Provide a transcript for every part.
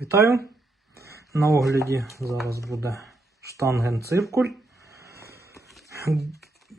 Вітаю! На огляді зараз буде штанген-циркуль.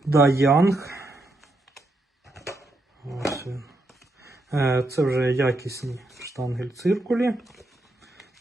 Даянг. Ось він. Е, Це вже якісні штангель-циркулі.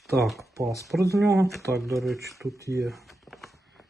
Так, паспорт з нього. Так, до речі, тут є,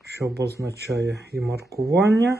що обозначає і маркування,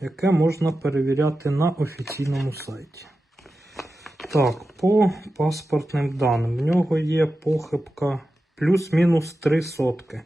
яке можна перевіряти на офіційному сайті. Так, по паспортним даним. В нього є похибка плюс-мінус 3 сотки.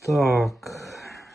Так,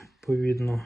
відповідно,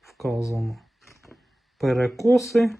вказано перекоси,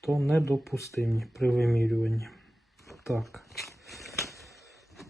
то недопустимі при вимірюванні. Так.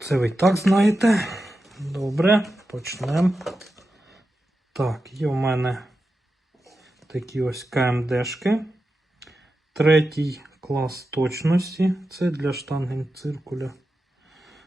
Це ви і так знаєте. Добре, почнемо. Так, є в мене такі ось КМДшки. Третій клас точності. Це для штангенциркуля.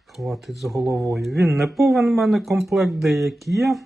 Хватить з головою. Він не повен в мене комплект, деякі є.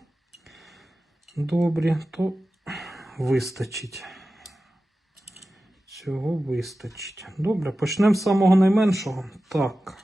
Добрі, то вистачить. Цього вистачить. Добре, почнемо з самого найменшого. Так.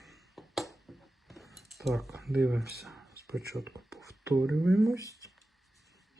Так, дивимося. Спочатку повторюємось.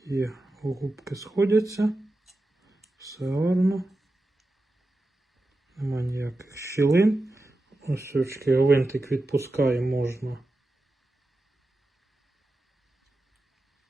Є губки сходяться. Все гарно. Нема ніяких щілин. Ось очки гвинтик відпускає, можна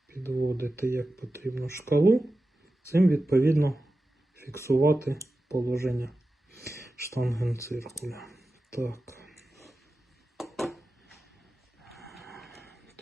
підводити як потрібно шкалу. Цим відповідно фіксувати положення штангенциркуля. Так.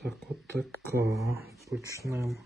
Так, от така. Почнемо.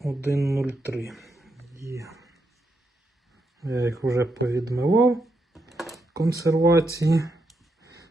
1.03. Є. Я їх вже повідмивав консервації,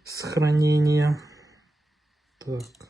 сохранення. Так.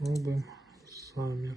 Робимо замір.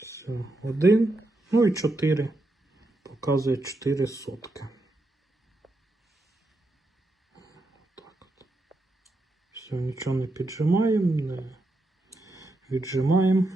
Все, один. Ну і 4. Показує 4 сотки. Так от. Все, нічого не піджимаємо, не віджимаємо.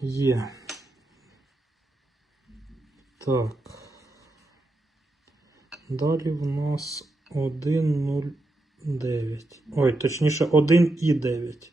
Є. Так. Далі в нас 1,09. Ой, точніше 1,9.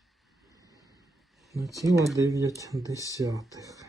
На ціла 9 десятих.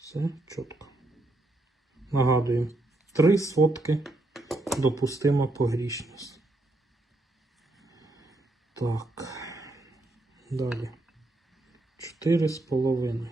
Все чітко. Нагадуємо, 3 сотки допустима погрішність. Так. Далі. Чотири з половиною.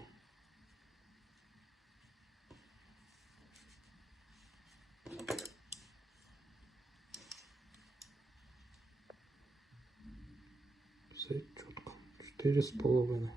Все чітко. Чотири з половиною.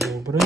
Добре.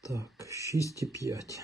Так, шість і п'ять.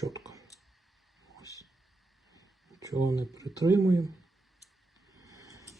Чітко. Ось. Нічого не притримуємо.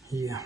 Є.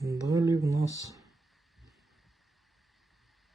Далі в нас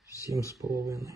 сім з половиною.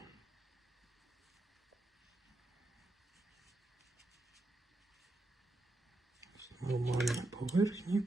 Нормальні поверхні.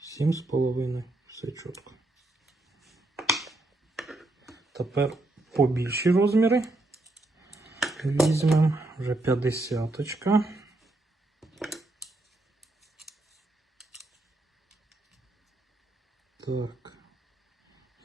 Сім з половиною. Все чітко. Тепер побільші розміри. Візьмемо вже 50 -очка. Так,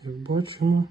як бачимо,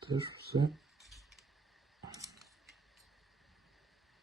теж все,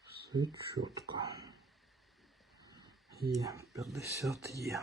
все чітко. Є, 50 є.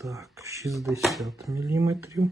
Так, 60 міліметрів.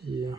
Є.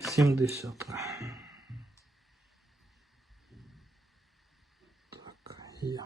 Сімдесят. Так, є.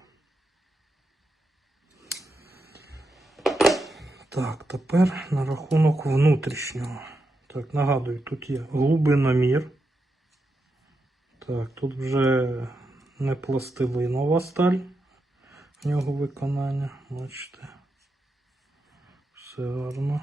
Так, тепер на рахунок внутрішнього. Так, нагадую, тут є глибиномір. Так, тут вже не пластилинова сталь в нього виконання. Бачите. Все гарно.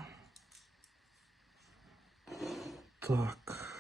Так.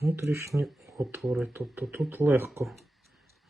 Внутрішні отвори. Тобто тут легко.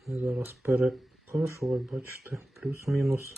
Я зараз перекашувати, бачите, плюс-мінус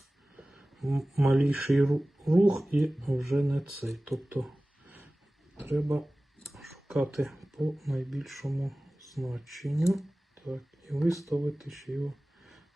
маліший рух і вже не цей. Тобто треба шукати по найбільшому значенню. Так, і виставити ще його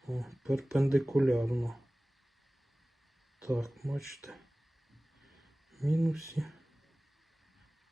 о, перпендикулярно. Так, бачите. Мінусі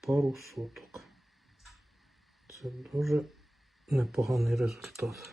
пару соток. Це дуже непоганий результат.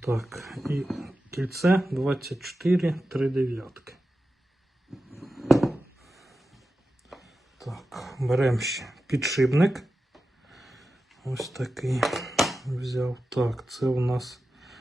Так, і кільце 24 3 дев'ятки. Так, беремо ще підшипник. Ось такий взяв. Так, це у нас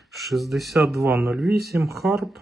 6208 Харп.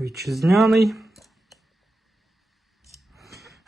Вітчизняний.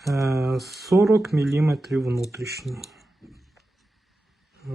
Е, 40 мм внутрішній.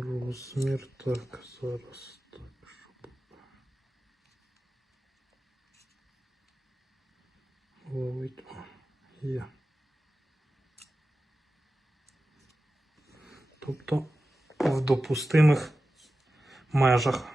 Розмір так, зараз так, щоб. Ловить. Є. Тобто в допустимих межах.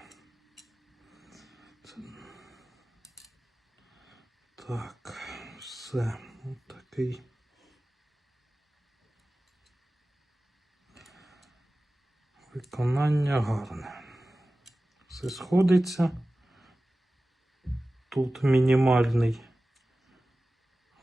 Так, все. Ось Виконання гарне. Все сходиться. Тут мінімальний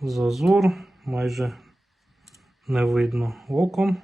зазор, майже не видно оком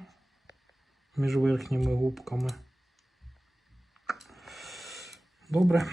між верхніми губками. Добре.